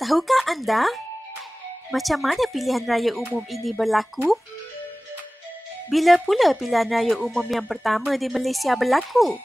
Tahukah anda macam mana pilihan raya umum ini berlaku? Bila pula pilihan raya umum yang pertama di Malaysia berlaku?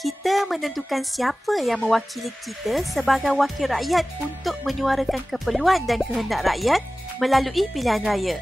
Kita menentukan siapa yang mewakili kita sebagai wakil rakyat untuk menyuarakan keperluan dan kehendak rakyat melalui pilihan raya.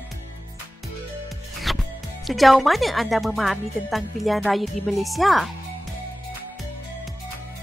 Sejauh mana anda memahami tentang pilihan raya di Malaysia?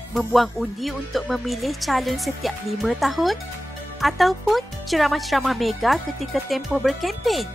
Membuang undi untuk memilih calon setiap lima tahun? Ataupun ceramah-ceramah mega ketika tempoh berkempen?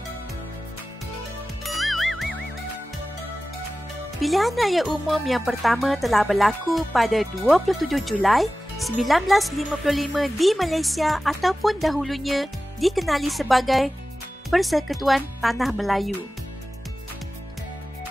Pilihan raya umum yang pertama telah berlaku pada 27 Julai 1955 di Malaysia ataupun dahulunya dikenali sebagai Persekutuan Tanah Melayu.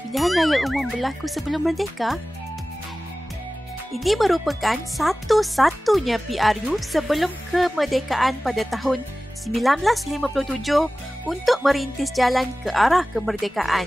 Pilihan raya umum berlaku sebelum merdeka? Ini merupakan satu-satunya PRU sebelum kemerdekaan pada tahun 1957 untuk merintis jalan ke arah kemerdekaan.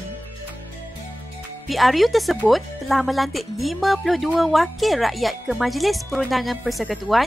PRU tersebut telah melantik 52 wakil rakyat ke Majlis Perundangan Persekutuan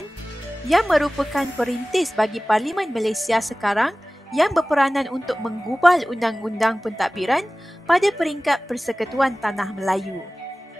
yang merupakan perintis bagi Parlimen Malaysia sekarang yang berperanan untuk menggubal undang-undang pentadbiran pada peringkat Persekutuan Tanah Melayu.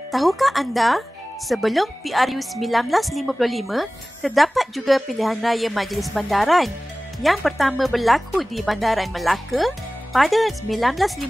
Tahukah anda sebelum PRU 1955, terdapat juga pilihan raya Majlis Bandaran yang pertama berlaku di Bandaran Melaka pada 1951,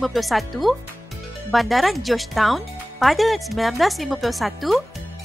Bandaran Georgetown pada 1951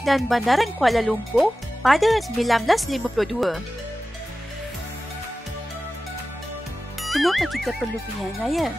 dan Bandaran Kuala Lumpur pada 1952. Kenapa kita perlu pilihan raya?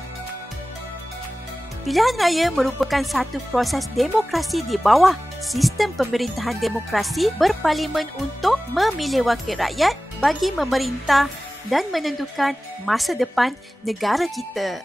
Pilihan raya merupakan satu proses demokrasi di bawah sistem pemerintahan demokrasi berparlimen untuk memilih wakil rakyat bagi memerintah dan menentukan masa depan negara kita.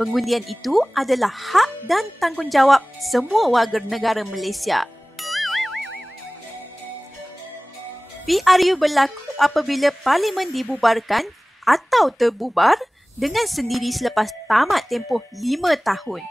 Pengundian itu adalah hak dan tanggungjawab semua warga negara Malaysia. PRU berlaku apabila parlimen dibubarkan atau terbubar dengan sendiri selepas tamat tempoh lima tahun.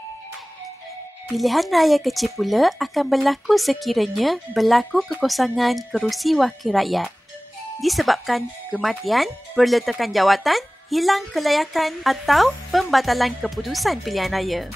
Pilihan raya kecil pula akan berlaku sekiranya berlaku kekosongan kerusi wakil rakyat. Disebabkan kematian, perletakan jawatan, hilang kelayakan atau pembatalan keputusan pilihan raya.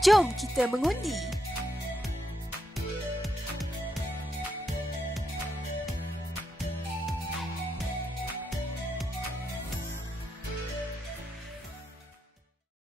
Jom kita mengundi!